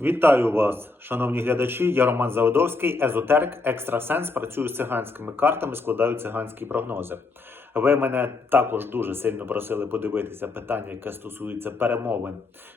Вітаю вас, шановні глядачі. Я Роман Заводовський, езотерик, екстрасенс. Працюю з циганськими картами, складаю циганські прогнози. Ви мене також дуже сильно просили подивитися питання, яке стосується перемовин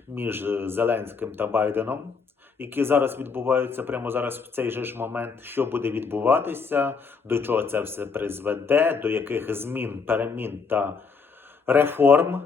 між е, Зеленським та Байденом, які зараз відбуваються прямо зараз в цей же ж момент. Що буде відбуватися, до чого це все призведе, до яких змін, перемін та реформ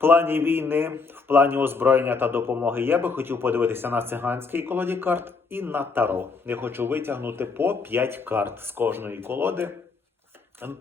плані війни, в плані озброєння та допомоги. Я би хотів подивитися на циганський колоді карт і на таро. Я хочу витягнути по 5 карт з кожної колоди.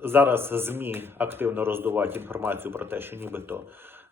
Зараз ЗМІ активно роздувають інформацію про те, що нібито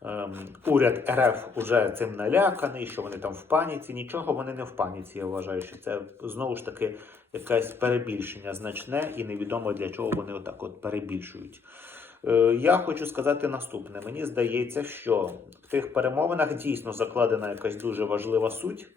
ем, уряд РФ уже цим наляканий, що вони там в паніці. Нічого вони не в паніці. Я вважаю, що це знову ж таки якесь перебільшення значне і невідомо для чого вони отак от перебільшують. Е, Я хочу сказати наступне: мені здається, що в тих перемовинах дійсно закладена якась дуже важлива суть.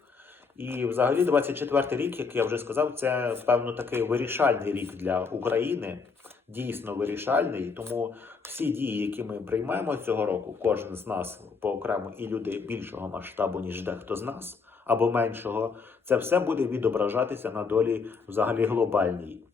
І взагалі 24 рік, як я вже сказав, це певно такий вирішальний рік для України. Дійсно вирішальний. Тому всі дії, які ми приймаємо цього року, кожен з нас поокремо і люди більшого масштабу, ніж дехто з нас, або меншого, це все буде відображатися на долі взагалі глобальній.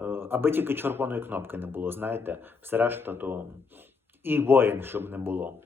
Е, Аби тільки червоної кнопки не було, знаєте, все решта, то і воїн, щоб не було.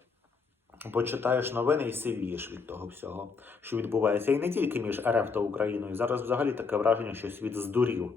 Почитаєш новини і сивієш від того всього, що відбувається. І не тільки між РФ та Україною. Зараз взагалі таке враження, що світ здурів.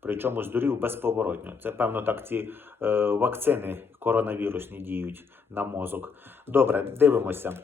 Причому здурів безповоротньо. Це, певно, так ці е, вакцини коронавірусні діють на мозок. Добре, дивимося.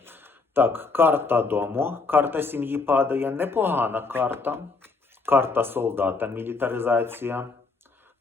Так, карта дому, карта сім'ї падає. Непогана карта. Карта солдата, мілітаризація.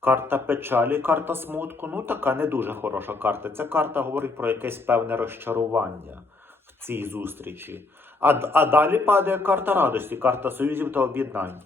Карта печалі, карта смутку. Ну, така не дуже хороша карта. Ця карта говорить про якесь певне розчарування в цій зустрічі. А, а далі падає карта радості, карта союзів та об'єднань.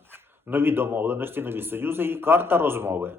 Нові домовленості, нові союзи і карта розмови.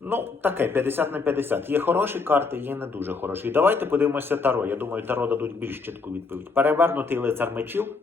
Ну, таке 50 на 50. Є хороші карти, є не дуже хороші. Давайте подивимося Таро. Я думаю, Таро дадуть більш чітку відповідь. Перевернутий лицар мечів,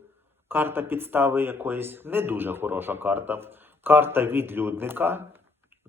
карта підстави якоїсь, не дуже хороша карта. Карта відлюдника.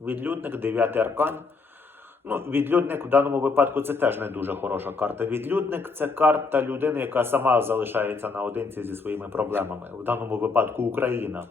Відлюдник, дев'ятий аркан. Ну, відлюдник в даному випадку це теж не дуже хороша карта. Відлюдник це карта людини, яка сама залишається наодинці зі своїми проблемами. В даному випадку Україна.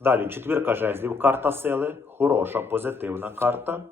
Далі четвірка жезлів, карта сили, хороша, позитивна карта.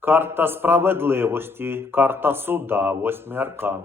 Карта справедливості, карта суда, восьмий аркан.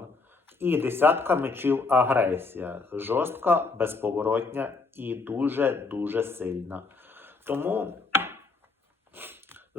І десятка мечів агресія. Жорстка, безповоротня і дуже-дуже сильна. Тому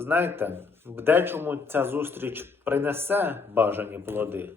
Знаєте, в дечому ця зустріч принесе бажані плоди.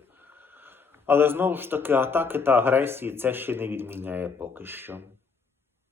Але знову ж таки, атаки та агресії це ще не відміняє поки що.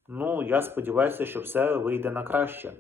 Ну, я сподіваюся, що все вийде на краще.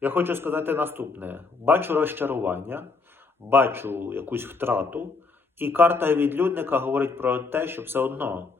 Я хочу сказати наступне: бачу розчарування, бачу якусь втрату, і карта відлюдника говорить про те, що все одно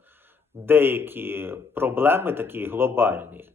деякі проблеми такі глобальні.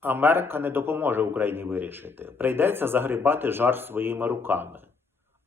Америка не допоможе Україні вирішити. Прийдеться загрібати жар своїми руками.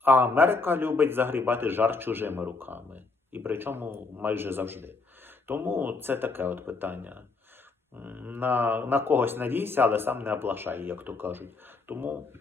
А Америка любить загрібати жар чужими руками. І причому майже завжди. Тому це таке от питання. На, на когось надійся, але сам не оплашай, як то кажуть. Тому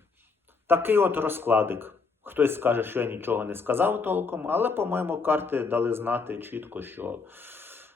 такий от розкладик. Хтось скаже, що я нічого не сказав толком, але, по-моєму, карти дали знати чітко, що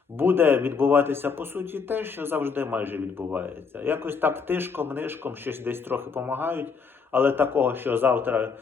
буде відбуватися по суті те, що завжди майже відбувається. Якось так тишком, нишком щось десь трохи допомагають, але такого, що завтра е,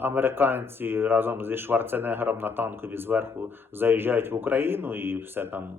американці разом зі Шварценеггером на танкові зверху заїжджають в Україну і все там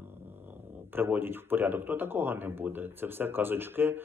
приводять в порядок, то такого не буде. Це все казочки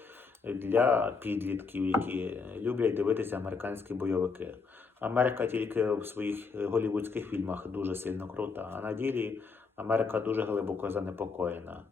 для підлітків, які люблять дивитися американські бойовики. Америка тільки в своїх голівудських фільмах дуже сильно крута, а на ділі Америка дуже глибоко занепокоєна,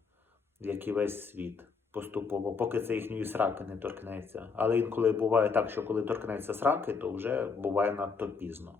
як і весь світ поступово, поки це їхньої сраки не торкнеться. Але інколи буває так, що коли торкнеться сраки, то вже буває надто пізно.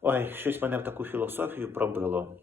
Ой, щось мене в таку філософію пробило.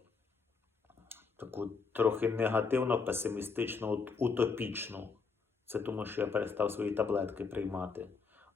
Таку трохи негативно, песимістично, утопічну. Це тому, що я перестав свої таблетки приймати,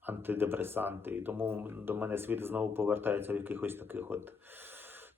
антидепресанти. І тому до мене світ знову повертається в якихось таких от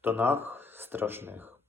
тонах страшних.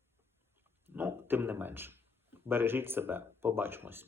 Ну, тим не менш. Бережіть себе, побачимось.